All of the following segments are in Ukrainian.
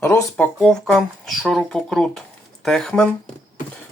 Розпаковка шурупокрут Техмен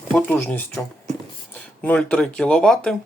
потужністю 0,3 кВт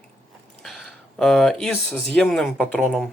е, із з'ємним патроном.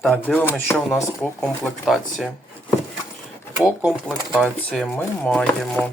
Так, дивимося, що в нас по комплектації. По комплектації ми маємо.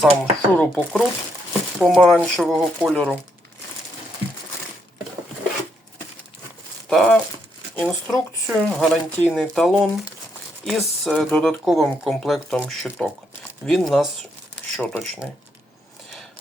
Сам шурупокрут помаранчевого кольору. Та інструкцію, гарантійний талон із е, додатковим комплектом щиток. Він у нас щоточний.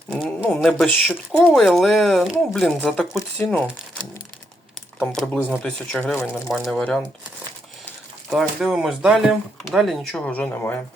Ну, не безщитковий, але ну, блін, за таку ціну. Там приблизно 1000 гривень, нормальний варіант. Так, дивимось далі. Далі нічого вже немає.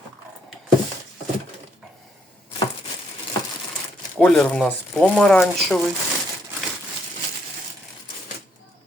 Колір в нас помаранчевий.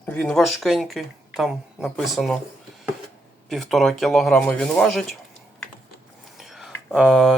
Він важкенький, там написано півтора кілограми він важить.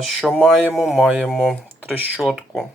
Що маємо? Маємо трещотку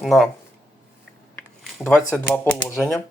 на 22 положення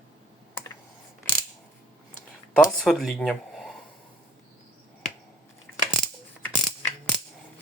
та свердління.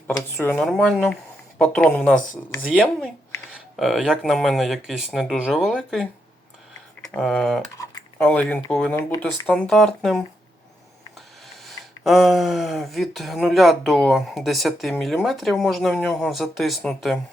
Працює нормально. Патрон в нас з'ємний. Е, Як на мене, якийсь не дуже великий. Але він повинен бути стандартним. Е, Від 0 до 10 мм можна в нього затиснути.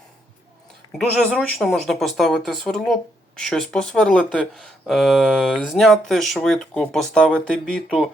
Дуже зручно можна поставити сверло, щось посверлити, е, зняти швидко, поставити біту,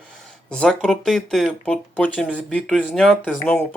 закрутити, потім біту зняти, знову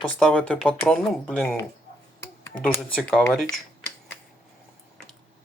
поставити патрон. Ну, блін, дуже цікава річ.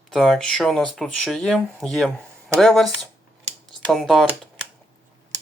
Так, що у нас тут ще є? Є реверс стандарт,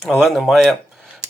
але немає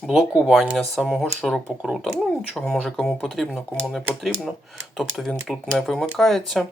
блокування самого шурупокрута. Ну, нічого, може кому потрібно, кому не потрібно. Тобто він тут не вимикається.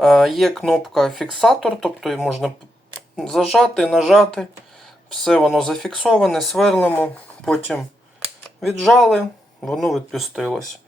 Е, Є кнопка фіксатор, тобто можна зажати, нажати. Все воно зафіксоване, сверлимо, потім віджали, воно відпустилось.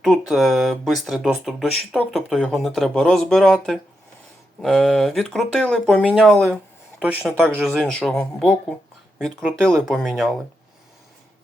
Тут е, швидкий доступ до щиток, тобто його не треба розбирати. Е, Відкрутили, поміняли. Точно так же з іншого боку. Відкрутили, поміняли.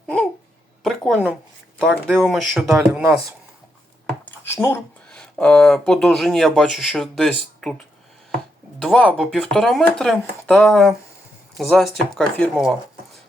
Ну, прикольно. Так, дивимося, що далі. В нас шнур. Е, По довжині я бачу, що десь тут 2 або 1,5 метри. Та застібка фірмова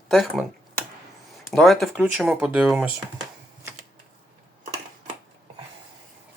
Техмен. Давайте включимо, подивимось.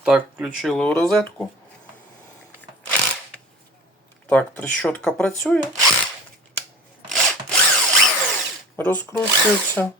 Так, включили у розетку. Так, трещотка працює. Розкручується.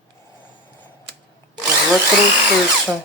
Закручується.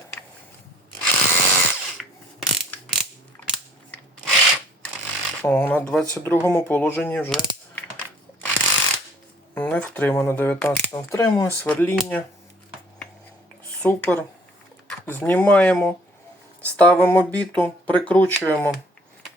О, на 22-му положенні вже не втримано. 19-му втримує, сверління. Супер. Знімаємо, ставимо біту, прикручуємо.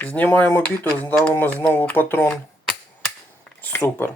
Знімаємо біту, ставимо знову патрон. Супер.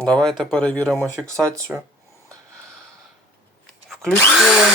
Давайте перевіримо фіксацію. Включили.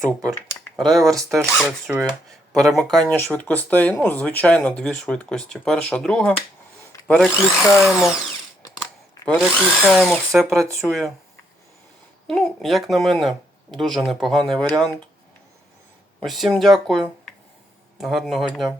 Супер. Реверс теж працює. Перемикання швидкостей. Ну, звичайно, дві швидкості. Перша, друга. Переключаємо. Переключаємо, все працює. Ну, як на мене, дуже непоганий варіант. Усім дякую. Гарного дня.